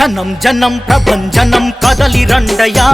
జనం జనం ప్రభంజనం కదలి రండయా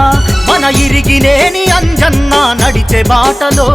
మన ఇరిగినేని అంజన్న నడిచే బాటలో.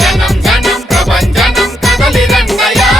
జనం జనం ప్రభంజనం కదలి రండయా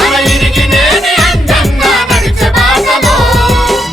మన ఇరిగినేని అంజన్న నడిచే బాటలో.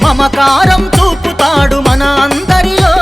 మమకారం చూపుతాడు మన అందరిలో.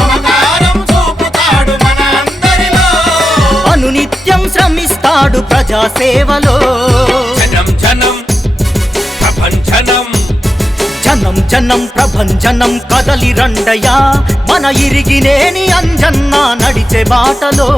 మమకారం చూపుతాడు మన అందరిలో. అనునిత్యం శ్రమిస్తాడు ప్రజా సేవలో జనం ప్రభంజనం కదలి రండయా మన ఇరిగినేని అంజన్న నడిచే బాటలో.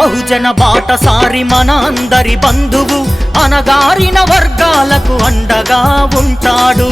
బహుజన బాటసారి మన అందరి బంధువు అనగారిన వర్గాలకు అండగా ఉంటాడు.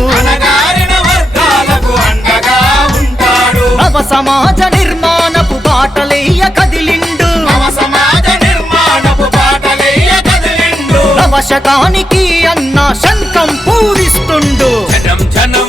నవ సమాజ నిర్మాణపు బాటలేయ కదిలిండు. నవ శకానికి అన్న శంఖం పూరిస్తుండు. జనం జనం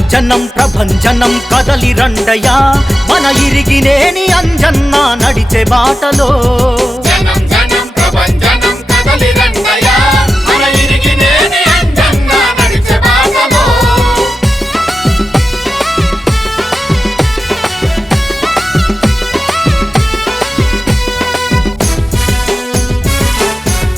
జనం ప్రభంజనం కదలి రండయా మన ఇరిగినేని అంజన్న నడిచే బాటలో.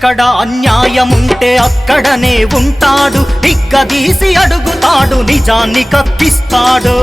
ఎక్కడ అన్యాయముంటే అక్కడనే ఉంటాడు. నిగ్గదీసి అడుగుతాడు నిజాన్ని కక్కిస్తాడు.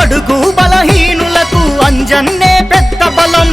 అడుగు బలహీనులకు అంజన్నే పెద్ద బలం.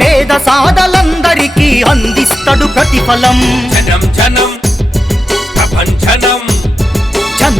పేద సాదలందరికీ అందిస్తాడు ప్రతిఫలం. జనం జనం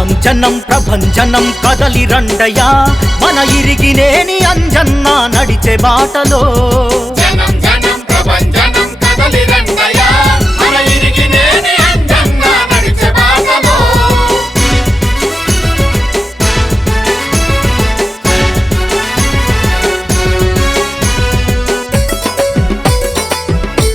జనం జనం ప్రభంజనం కదలి రండయా మన ఇరిగినేని అంజన్న నడిచే బాటలో. జనం జనం ప్రభంజనం కదలి రండయా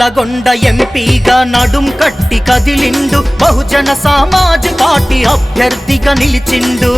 నల్లగొండ ఎంపీగా నడుం కట్టి కదిలిండు. బహుజన సమాజ్ పార్టీ అభ్యర్థిగా నిలిచిండు.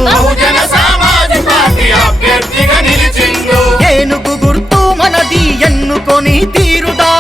ఏనుగు గుర్తు మనది ఎన్నుకొని తీరుదా?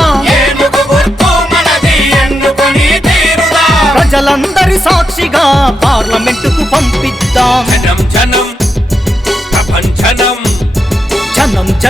ప్రజలందరి సాక్షిగా పార్లమెంటుకు పంపిద్దాం.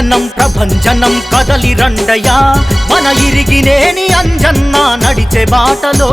జనం ప్రభంజనం కదలి రండయా మన ఇరిగినేని అంజన్న నడిచే బాటలో.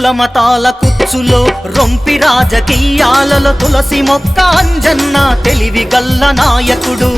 కులమతాల కుచ్చులో రొంపి రాజకీయాలలో తులసి మొక్క అంజన్న తెలివి గల్ల నాయకుడు.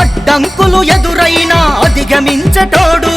అడ్డంకులు ఎదురైనా అధిగమించటోడు.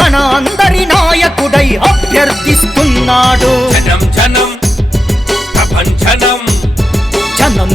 మన అందరి నాయకుడై అభ్యర్థిస్తున్నాడు.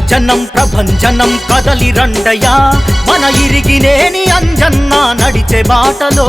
జనం జనం ప్రభంజనం కదలి రండయా మన ఇరిగినేని అంజన్న నడిచే బాటలో.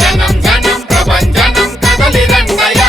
జనం జనం ప్రభంజనం కదలి రండయా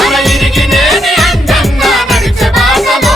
మన ఇరిగినేని అంజన్న నడిచే బాటలో.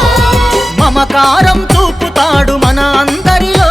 మమకారం చూపుతాడు మన అందరిలో.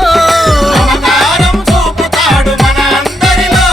మమకారం చూపుతాడు మన అందరిలో.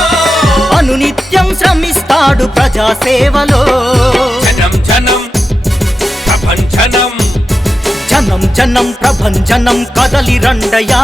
అనునిత్యం శ్రమిస్తాడు ప్రజా సేవలో జనం ప్రభంజనం కదలి రండయా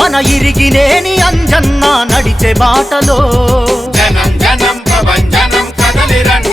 మన ఇరిగినేని అంజన్న నడిచే బాటలో. జనం జనం ప్రభంజనం కదలి రండ